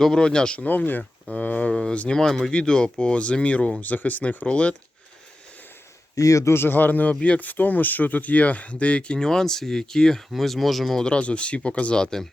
Доброго дня, шановні. Е, Знімаємо відео по заміру захисних рулет. І дуже гарний об'єкт в тому, що тут є деякі нюанси, які ми зможемо одразу всі показати.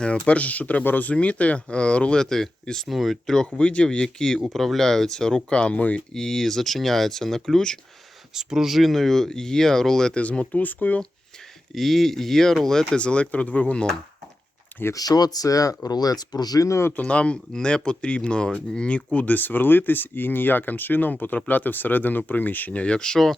Е, Перше, що треба розуміти, е, рулети існують трьох видів, які управляються руками і зачиняються на ключ з пружиною. Є рулети з мотузкою і є рулети з електродвигуном. Якщо це рулет з пружиною, то нам не потрібно нікуди сверлитись і ніяким чином потрапляти всередину приміщення. Якщо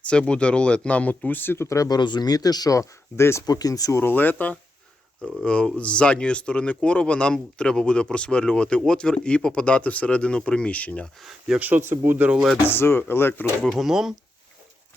це буде рулет на мотузці, то треба розуміти, що десь по кінцю рулета е, з задньої сторони короба нам треба буде просверлювати отвір і попадати всередину приміщення. Якщо це буде рулет з електродвигуном,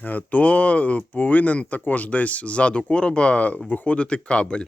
е, то е, повинен також десь ззаду короба виходити кабель.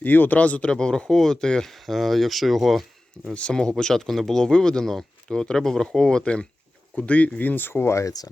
І одразу треба враховувати, е, якщо його з самого початку не було виведено, то треба враховувати, куди він сховається.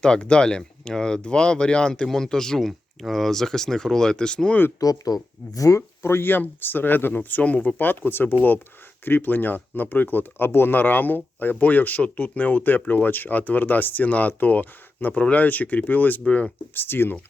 Так, далі. Е, Два варіанти монтажу е, захисних рулет існують. Тобто в проєм всередину, в цьому випадку це було б кріплення, наприклад, або на раму, або якщо тут не утеплювач, а тверда стіна, то направляючи кріпились би в стіну.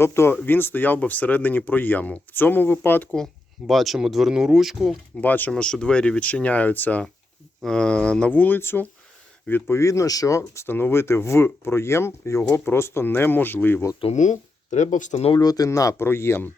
Тобто він стояв би всередині проєму. В цьому випадку бачимо дверну ручку, бачимо, що двері відчиняються е, на вулицю. Відповідно, що встановити в проєм його просто неможливо. Тому треба встановлювати на проєм.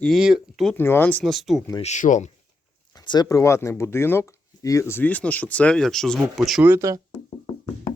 І тут нюанс наступний: що це приватний будинок, і звісно, що це, якщо звук почуєте,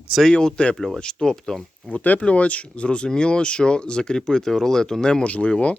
це є утеплювач. Тобто, в утеплювач зрозуміло, що закріпити рулету неможливо.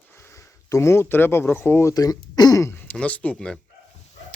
Тому треба враховувати наступне: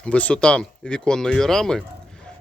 висота віконної рами,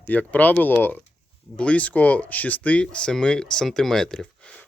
як правило, близько 6-7 см.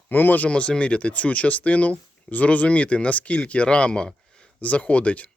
Ми можемо заміряти цю частину, зрозуміти, наскільки рама заходить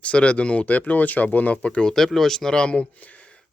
всередину утеплювача або навпаки утеплювач на раму.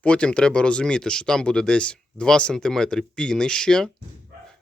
Потім треба розуміти, що там буде десь 2 см піни ще.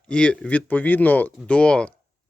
І відповідно до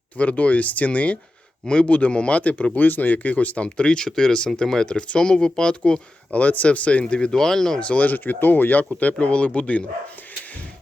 твердої стіни ми будемо мати приблизно якихось там 3-4 см в цьому випадку, але це все індивідуально, залежить від того, як утеплювали будинок.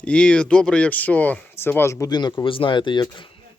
І добре, якщо це ваш будинок, ви знаєте, як,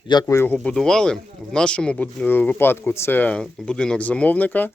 як ви його будували. В нашому е, випадку це будинок замовника.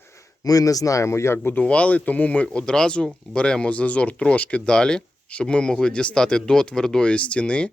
Ми не знаємо, як будували, тому ми одразу беремо зазор трошки далі, щоб ми могли дістати до твердої стіни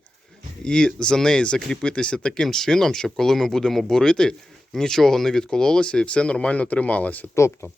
і за неї закріпитися таким чином, щоб коли ми будемо бурити, нічого не відкололося і все нормально трималося. Тобто,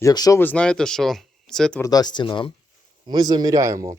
якщо ви знаєте, що це тверда стіна, ми заміряємо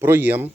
проєм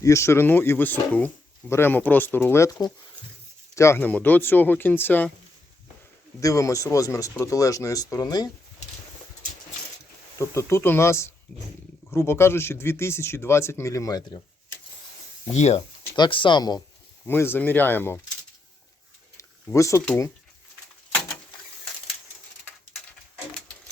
і ширину, і висоту. Беремо просто рулетку, тягнемо до цього кінця, дивимось розмір з протилежної сторони. Тобто тут у нас, грубо кажучи, 2020 мм. Є. Так само ми заміряємо висоту.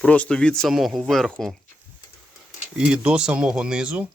Просто від самого верху і до самого низу.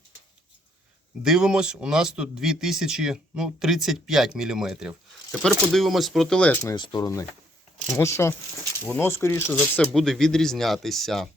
Дивимось, у нас тут 2035 мм. Тепер подивимось з протилежної сторони. Тому що воно, скоріше за все, буде відрізнятися.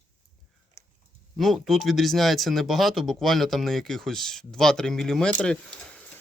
Ну, тут відрізняється небагато, буквально там на якихось 2-3 мм.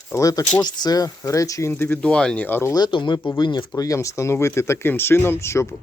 Але також це речі індивідуальні. А рулету ми повинні в проєм встановити таким чином, щоб е,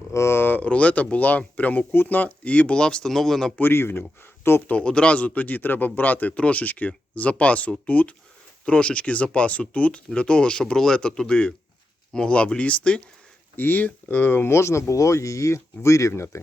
рулета була прямокутна і була встановлена по рівню. Тобто одразу тоді треба брати трошечки запасу тут, трошечки запасу тут, для того, щоб рулета туди могла влізти і е, можна було її вирівняти.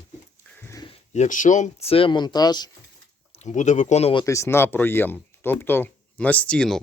Якщо це монтаж буде виконуватись на проєм, тобто на стіну.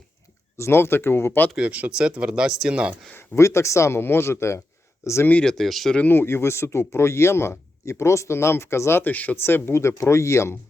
Знов таки у випадку, якщо це тверда стіна, ви так само можете заміряти ширину і висоту проєма і просто нам вказати, що це буде проєм.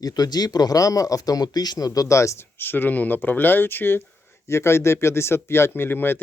І тоді програма автоматично додасть ширину направляючої, яка йде 55 мм,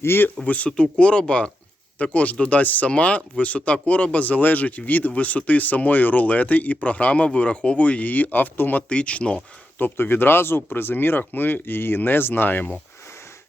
і висоту короба також додасть сама. Висота короба залежить від висоти самої рулети, і програма вираховує її автоматично. Тобто відразу при замірах ми її не знаємо.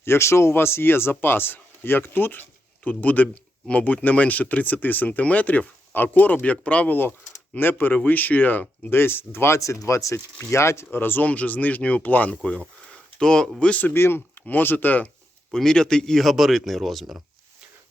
Якщо у вас є запас, як тут, тут буде, мабуть, не менше 30 см, А короб, як правило, не перевищує десь 20-25 разом вже з нижньою планкою. То ви собі можете поміряти і габаритний розмір.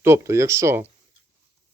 Тобто, якщо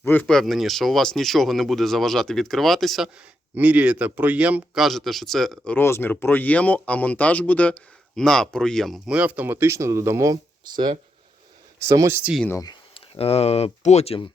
ви впевнені, що у вас нічого не буде заважати відкриватися, міряєте проєм, кажете, що це розмір проєму, а монтаж буде на проєм. Ми автоматично додамо все самостійно. Е, потім,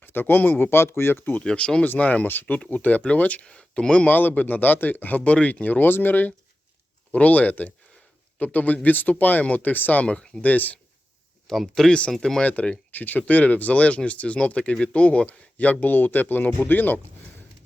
в такому випадку, як тут, якщо ми знаємо, що тут утеплювач, то ми мали би надати габаритні розміри ролети. Тобто відступаємо тих самих десь там 3 см чи 4 в залежності знов таки від того, як було утеплено будинок.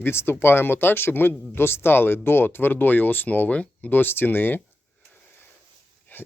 Відступаємо так, щоб ми достали до твердої основи, до стіни.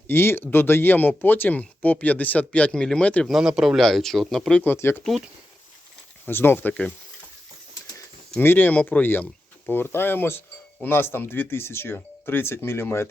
І додаємо потім по 55 мм на направляючу. От, наприклад, як тут, знов таки, міряємо проєм. Повертаємось. У нас там 2030 мм.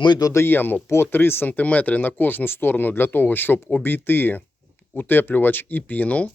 Ми додаємо по 3 см на кожну сторону для того, щоб обійти утеплювач і піну.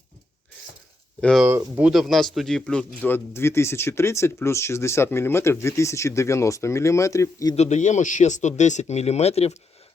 Е, Буде в нас тоді плюс 2030 плюс 60 мм, 2090 мм. І додаємо ще 110 мм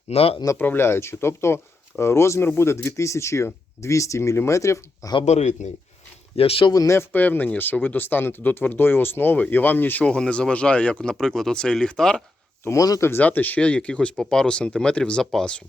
на направляючу. Тобто е, розмір буде 2200 мм габаритний. Якщо ви не впевнені, що ви достанете до твердої основи і вам нічого не заважає, як, наприклад, оцей ліхтар, то можете взяти ще якихось по пару сантиметрів запасу.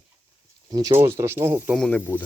Нічого страшного в тому не буде.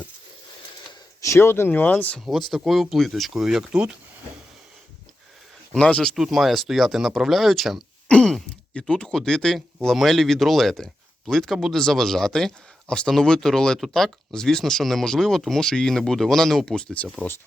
Ще один нюанс от з такою плиточкою, як тут. Же ж тут має стояти направляюча, і тут ходити ламелі від ролети. Плитка буде заважати, а встановити ролету так, звісно, що неможливо, тому що її не буде, вона не опуститься просто.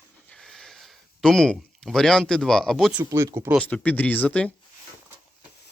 Тому варіанти два. Або цю плитку просто підрізати,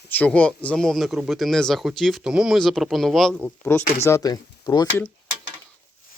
чого замовник робити не захотів, тому ми запропонували просто взяти профіль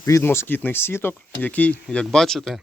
від москітних сіток, який, як бачите,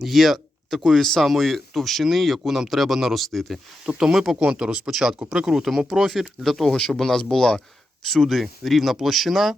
є такої самої товщини, яку нам треба наростити. Тобто ми по контуру спочатку прикрутимо профіль для того, щоб у нас була всюди рівна площина.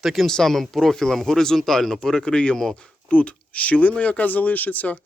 Таким самим профілем горизонтально перекриємо тут щілину, яка залишиться.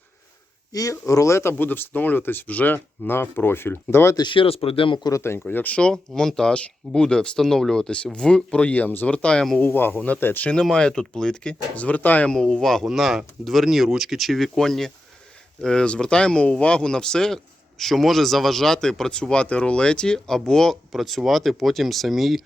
І рулета буде встановлюватись вже на профіль. Давайте ще раз пройдемо коротенько. Якщо монтаж буде встановлюватись в проєм, звертаємо увагу на те, чи немає тут плитки, звертаємо увагу на дверні ручки чи віконні, Е, звертаємо увагу на все, що може заважати працювати рулеті або працювати потім самій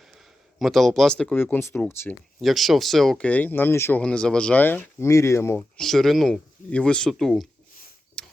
металопластиковій конструкції. Якщо все окей, нам нічого не заважає, міряємо ширину і висоту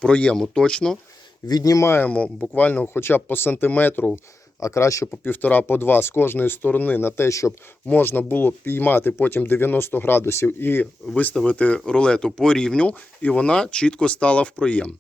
проєму точно. Віднімаємо буквально хоча б по сантиметру, а краще по півтора, по два з кожної сторони на те, щоб можна було піймати потім 90 градусів і виставити рулету по рівню, і вона чітко стала в проєм.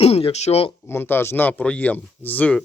Якщо монтаж на проєм з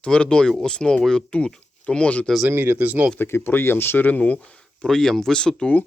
твердою основою тут, то можете заміряти знов таки проєм ширину, проєм висоту,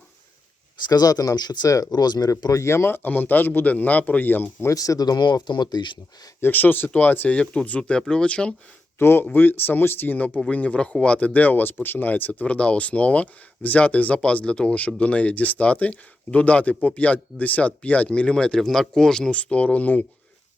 сказати нам, що це розміри проєма, а монтаж буде на проєм. Ми все додамо автоматично. Якщо ситуація як тут з утеплювачем, то ви самостійно повинні врахувати, де у вас починається тверда основа, взяти запас для того, щоб до неї дістати, додати по 55 мм на кожну сторону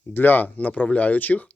для направляючих.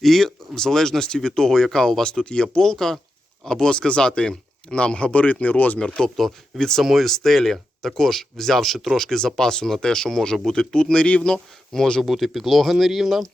І в залежності від того, яка у вас тут є полка, або сказати нам габаритний розмір, тобто від самої стелі, також взявши трошки запасу на те, що може бути тут нерівно, може бути підлога нерівна,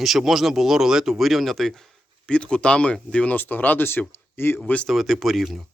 і щоб можна було рулету вирівняти під кутами 90 градусів і виставити по рівню.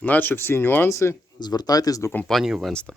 Наче всі нюанси звертайтесь до компанії Венстер.